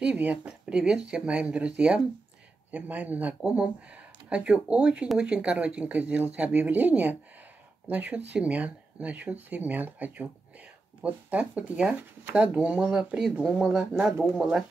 Привет, привет всем моим друзьям, всем моим знакомым. Хочу очень-очень коротенько сделать объявление насчет семян, насчет семян хочу. Вот так вот я задумала, придумала, надумала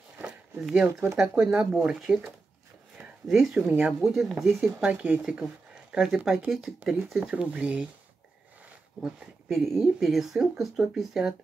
сделать вот такой наборчик. Здесь у меня будет 10 пакетиков. Каждый пакетик 30 рублей. Вот, и пересылка 150.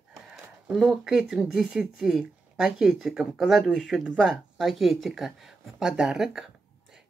Но к этим 10 пакетиком кладу еще два пакетика в подарок.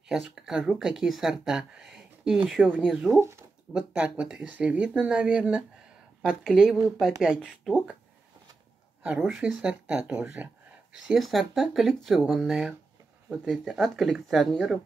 Сейчас покажу, какие сорта. И еще внизу, вот так вот, если видно, наверное, подклеиваю по 5 штук. Хорошие сорта тоже. Все сорта коллекционные. Вот эти, от коллекционеров.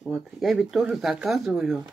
Вот. Я ведь тоже заказываю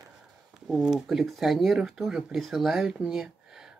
у коллекционеров, тоже присылают мне.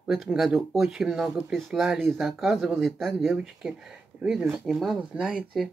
В этом году очень много прислали и заказывала. И так, девочки, видео снимала, знаете.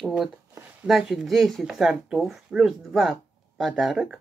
Вот. Значит, 10 сортов плюс 2 подарок.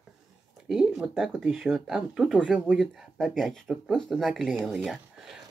И вот так вот еще. Там, тут уже будет по 5 штук. Просто наклеила я.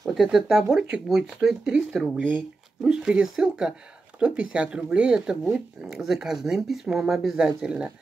Вот этот наборчик будет стоить 300 рублей. Плюс пересылка 150 рублей. Это будет заказным письмом обязательно.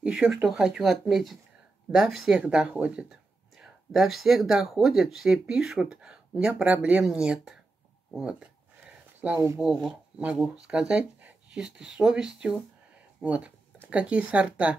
Еще что хочу отметить. До всех доходит до всех доходит, все пишут, у меня проблем нет. Вот. Слава Богу, могу сказать с чистой совестью. Вот. Какие сорта?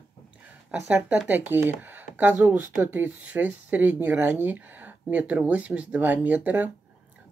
А сорта такие. Козулу 136, средний ранний, метр восемьдесят два метра,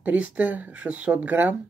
300-600 грамм.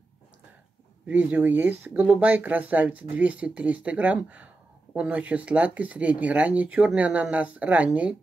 Видео есть. Голубая красавица 200-300 грамм. Он очень сладкий, средний ранний. Черный ананас ранний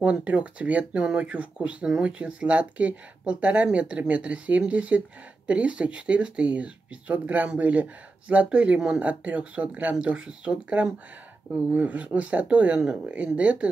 он трехцветный, он очень вкусный, он очень сладкий. Полтора метра, метра семьдесят, триста, четыреста и пятьсот грамм были. Золотой лимон от трехсот грамм до шестьсот грамм. Высотой он индет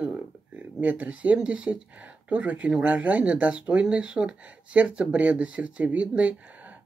метр семьдесят. Тоже очень урожайный, достойный сорт. Сердце бреда, сердцевидный.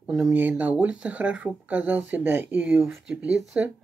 Он у меня и на улице хорошо показал себя, и в теплице.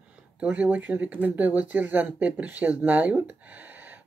Тоже очень рекомендую. Вот сержант Пеппер все знают.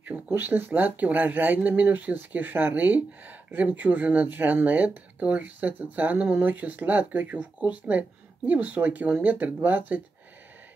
Очень вкусный, сладкий, урожайный, минусинские шары, жемчужина Джанет, тоже с ацианом, он очень сладкий, очень вкусный, невысокий, он метр двадцать,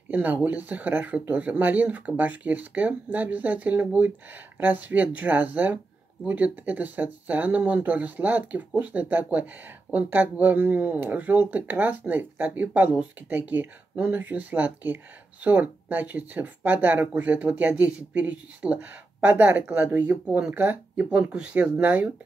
и на улице хорошо тоже. Малиновка башкирская обязательно будет, рассвет джаза будет, это с ацианом, он тоже сладкий, вкусный такой, он как бы желтый-красный, так и полоски такие, но он очень сладкий. Сорт, значит, в подарок уже, это вот я 10 перечислила, Подарок кладу японка. Японку все знают.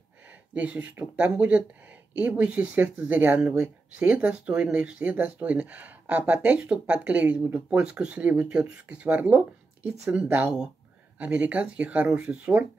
10 штук там будет. И бычье сердце Зыряновой. Все достойные, все достойные. А по 5 штук подклеивать буду польскую сливу тетушки Сварло и циндао. Американский хороший сорт.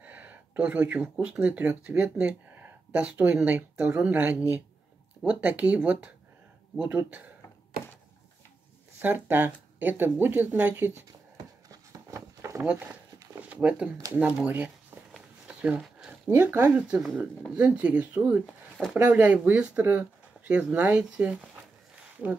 Тоже очень вкусный, трехцветный, достойный. Тоже он ранний. Вот такие вот будут сорта. Это будет, значит, вот в этом наборе. Все. Мне кажется, заинтересует. Отправляй быстро, все знаете. Вот,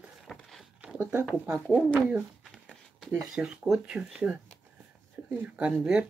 вот так упаковываю. Здесь все скотчем, все. И в конверт.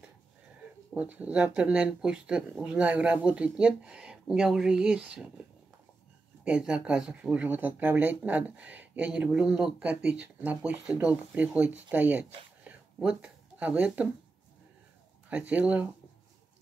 Вот завтра, наверное, почта узнаю, работает, нет. У меня уже есть пять заказов, уже вот отправлять надо. Я не люблю много копить, на почте долго приходится стоять. Вот об этом хотела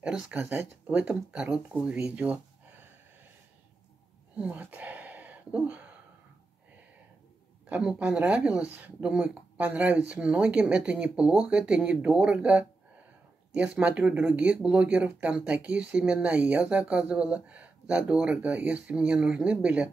рассказать в этом коротком видео. Вот. Ну, кому понравилось, думаю, понравится многим. Это неплохо, это недорого. Я смотрю других блогеров, там такие семена, и я заказывала задорого, если мне нужны были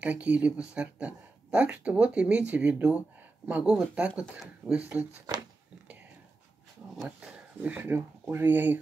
какие-либо сорта. Так что вот имейте в виду, могу вот так вот выслать. Вот вышлю. Уже я их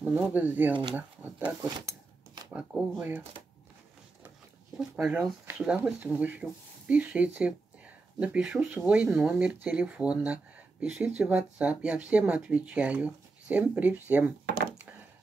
много сделала. Вот так вот упаковываю. Вот, пожалуйста, с удовольствием вышлю. Пишите. Напишу свой номер телефона. Пишите в WhatsApp. Я всем отвечаю. Всем при всем.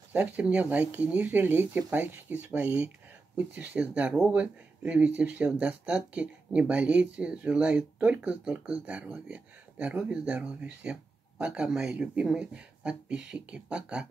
Ставьте мне лайки. Не жалейте пальчики свои. Будьте все здоровы. Живите все в достатке. Не болейте. Желаю только-только здоровья. Здоровья, здоровья всем. Пока, мои любимые подписчики. Пока.